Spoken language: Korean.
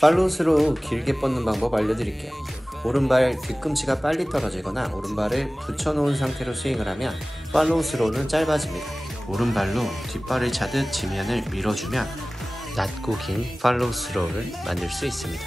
팔로스로 길게 뻗는 방법 알려드릴게요. 오른발 뒤꿈치가 빨리 떨어지거나 오른발을 붙여놓은 상태로 스윙을 하면 팔로스로는 짧아집니다. 오른발로 뒷발을 차듯 지면을 밀어주면 낮고 긴 팔로스로를 만들 수 있습니다.